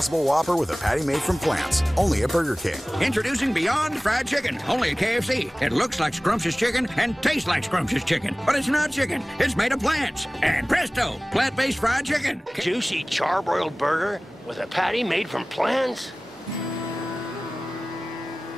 Impossible Whopper with a patty made from plants. Only at Burger King. Introducing Beyond Fried Chicken, only at KFC. It looks like scrumptious chicken and tastes like scrumptious chicken, but it's not chicken. It's made of plants. And presto, plant-based fried chicken. Juicy charbroiled burger with a patty made from plants?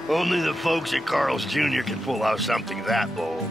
Only the folks at Carl's Jr. can pull off something that bold.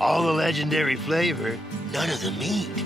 All the legendary flavor, none of the meat.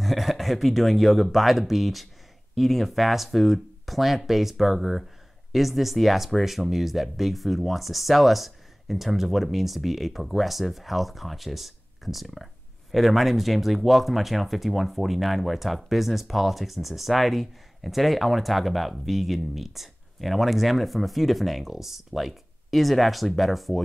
hippie doing yoga by the beach, eating a fast food, plant based burger. Is this the aspirational muse that Big Food wants to sell us in terms of what it means to be a progressive, health conscious consumer? Hey there, my name is James Li. Welcome to my channel 5149, where I talk business, politics, and society. And today I want to talk about vegan meat. And I want to examine it from a few different angles. Like, is it actually better for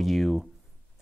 you?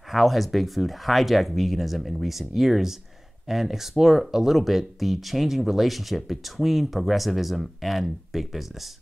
How has Big Food hijacked veganism in recent years? And explore a little bit the changing relationship between progressivism and big business.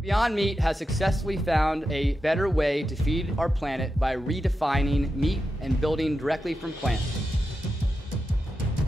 Beyond Meat has successfully found a better way to feed our planet by redefining meat and building directly from plants.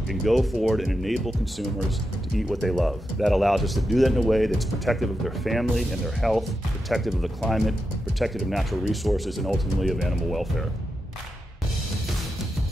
We can go forward and enable consumers to eat what they love. That allows us to do that in a way that's protective of their family and their health, protective of the climate, protective of natural resources, and ultimately of animal welfare.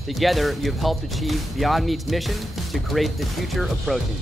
Together, you have helped achieve Beyond Meat's mission to create the future of protein.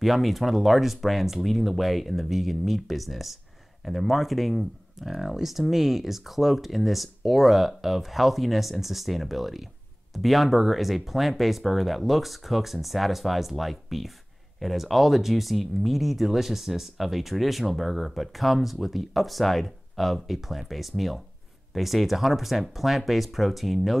Beyond Meat is one of the largest brands leading the way in the vegan meat business, and their marketing, uh, at least to me, is cloaked in this aura of healthiness and sustainability. The Beyond Burger is a plant based burger that looks, cooks, and satisfies like beef. It has all the juicy, meaty deliciousness of a traditional burger, but comes with the upside of a plant based meal. They say it's 100% plant based protein, no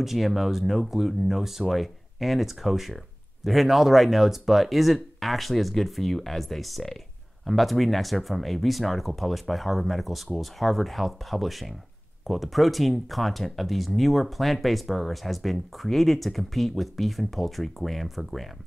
GMOs, no gluten, no soy, and it's kosher. They're hitting all the right notes, but is it actually as good for you as they say? I'm about to read an excerpt from a recent article published by Harvard Medical School's Harvard Health Publishing. Quote, the protein content of these newer plant based burgers has been created to compete with beef and poultry gram for gram.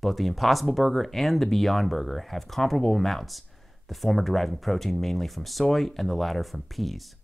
Both the Impossible Burger and the Beyond Burger have comparable amounts, the former deriving protein mainly from soy and the latter from peas.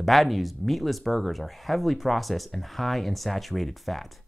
The bad news meatless burgers are heavily processed and high in saturated fat.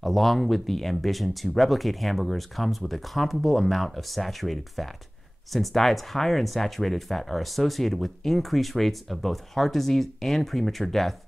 Along with the ambition to replicate hamburgers comes with a comparable amount of saturated fat. Since diets higher in saturated fat are associated with increased rates of both heart disease and premature death,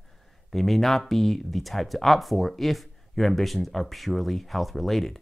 they may not be the type to opt for if your ambitions are purely health related.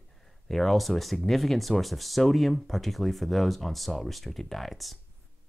They are also a significant source of sodium, particularly for those on salt restricted diets.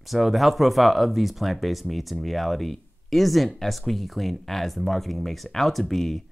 So, the health profile of these plant based meats in reality isn't as squeaky clean as the marketing makes it out to be.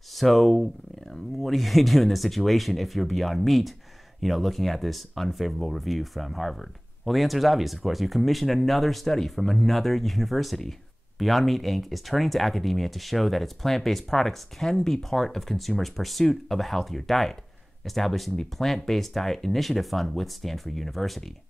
So, um, what do you do in this situation if you're beyond meat, you know, looking at this unfavorable review from Harvard? Well, the answer is obvious, of course. You commission another study from another university. Beyond Meat Inc. is turning to academia to show that its plant based products can be part of consumers' pursuit of a healthier diet, establishing the Plant Based Diet Initiative Fund with Stanford University.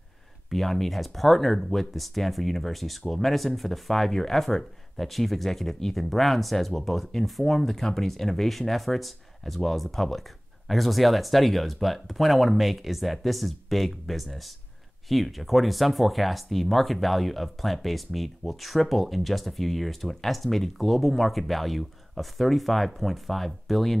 Beyond Meat has partnered with the Stanford University School of Medicine for the five year effort that Chief Executive Ethan Brown says will both inform the company's innovation efforts as well as the public. I guess we'll see how that study goes, but the point I want to make is that this is big business. Huge. According to some forecasts, the market value of plant based meat will triple in just a few years to an estimated global market value of $35.5 billion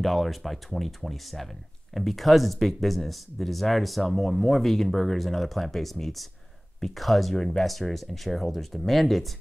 by 2027. And because it's big business, the desire to sell more and more vegan burgers and other plant based meats because your investors and shareholders demand it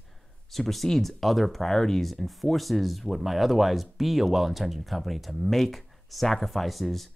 supersedes other priorities and forces what might otherwise be a well intentioned company to make sacrifices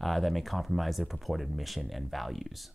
uh, that may compromise their purported mission and values.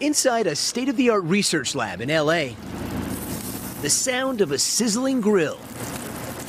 Inside a state of the art research lab in LA, the sound of a sizzling grill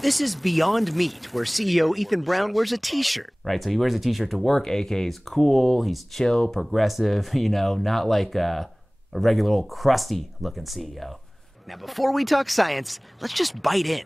this is Beyond Meat, where CEO Ethan Brown wears a t-shirt. Right, so he wears a t-shirt to work, aka he's cool, he's chill, progressive, you know, not like a, a regular old crusty looking CEO. Now before we talk science, let's just bite in.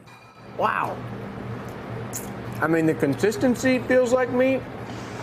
Wow. I mean, the consistency feels like meat.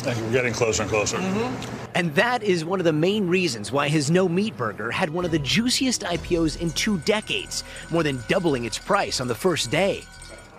And we're getting closer and closer. Mm-hmm. And that is one of the main reasons why his no meat burger had one of the juiciest IPOs in two decades, more than doubling its price on the first day.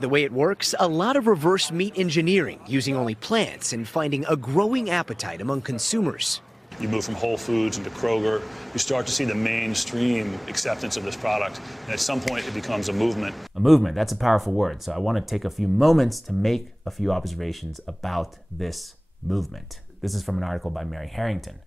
The way it works, a lot of reverse meat engineering using only plants and finding a growing appetite among consumers. You move from Whole Foods into Kroger, you start to see the mainstream acceptance of this product. And at some point, it becomes a movement. A movement, that's a powerful word. So I want to take a few moments to make a few observations about this movement. This is from an article by Mary Harrington.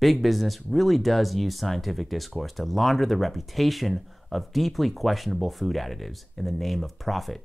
Big business really does use scientific discourse to launder the reputation of deeply questionable food additives in the name of profit.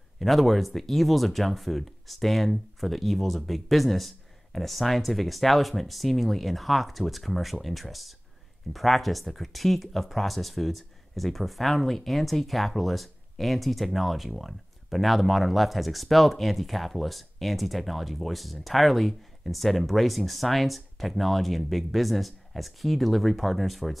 In other words, the evils of junk food stand for the evils of big business and a scientific establishment seemingly in hock to its commercial interests. In practice, the critique of processed foods is a profoundly anti capitalist, anti technology one. But now the modern left has expelled anti capitalist, anti technology voices entirely, instead, embracing science, technology, and big business as key delivery partners for its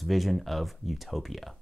vision of utopia.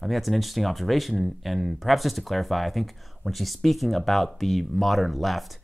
I think that's an interesting observation. And perhaps just to clarify, I think when she's speaking about the modern left,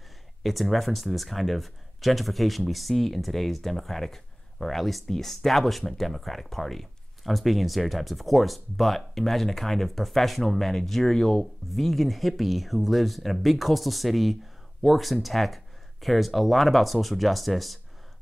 it's in reference to this kind of gentrification we see in today's Democratic, or at least the establishment Democratic Party. I'm speaking in stereotypes, of course, but imagine a kind of professional, managerial, vegan hippie who lives in a big coastal city, works in tech, cares a lot about social justice,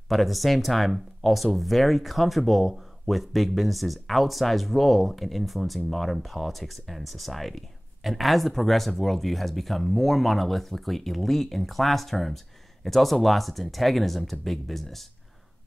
but at the same time, also very comfortable with big business's outsized role in influencing modern politics and society. And as the progressive worldview has become more monolithically elite in class terms, it's also lost its antagonism to big business.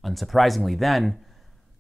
Unsurprisingly, then,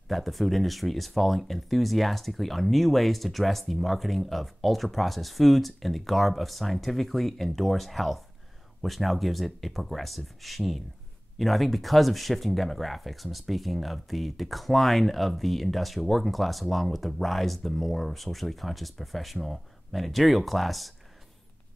that the food industry is falling enthusiastically on new ways to dress the marketing of ultra processed foods in the garb of scientifically endorsed health, which now gives it a progressive sheen. You know, I think because of shifting demographics, I'm speaking of the decline of the industrial working class along with the rise of the more socially conscious professional managerial class,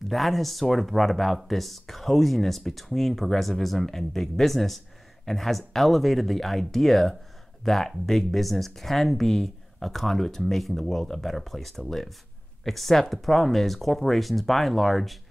that has sort of brought about this coziness between progressivism and big business and has elevated the idea that big business can be a conduit to making the world a better place to live. Except the problem is corporations, by and large,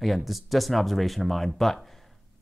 again, this is just an observation of mine, but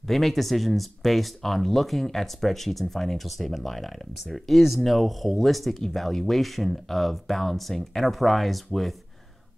they make decisions based on looking at spreadsheets and financial statement line items. There is no holistic evaluation of balancing enterprise with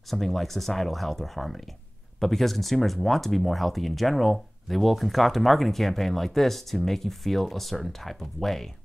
something like societal health or harmony. But because consumers want to be more healthy in general, they will concoct a marketing campaign like this to make you feel a certain type of way.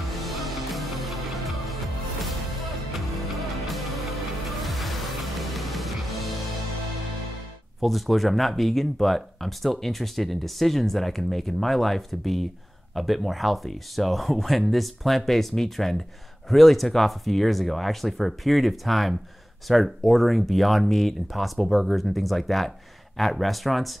Full disclosure, I'm not vegan, but I'm still interested in decisions that I can make in my life to be a bit more healthy. So when this plant-based meat trend really took off a few years ago, I actually for a period of time started ordering Beyond Meat, and Impossible Burgers, and things like that at restaurants,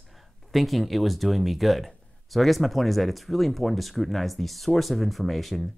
thinking it was doing me good. So I guess my point is that it's really important to scrutinize the source of information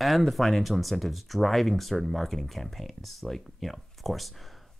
and the financial incentives driving certain marketing campaigns. Like, you know, of course,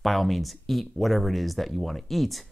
by all means, eat whatever it is that you want to eat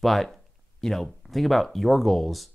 but, you know, think about your goals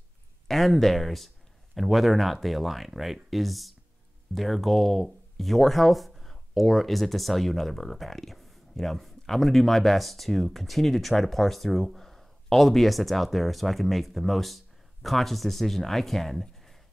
and theirs and whether or not they align, right? Is their goal your health or is it to sell you another burger patty? You know, I'm going to do my best to continue to try to parse through all the BS that's out there so I can make the most conscious decision I can.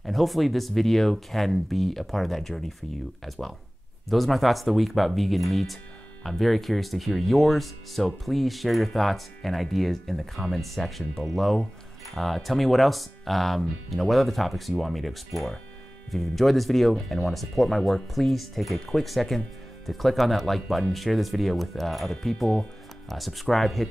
And hopefully, this video can be a part of that journey for you as well. Those are my thoughts of the week about vegan meat. I'm very curious to hear yours, so please share your thoughts and ideas in the comments section below. Uh, tell me what else, um, you know, what other topics you want me to explore. If you've enjoyed this video and want to support my work, please take a quick second to click on that like button, share this video with uh, other people, uh, subscribe, hit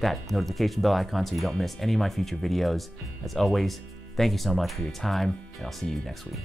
that notification bell icon so you don't miss any of my future videos. As always, thank you so much for your time, and I'll see you next week.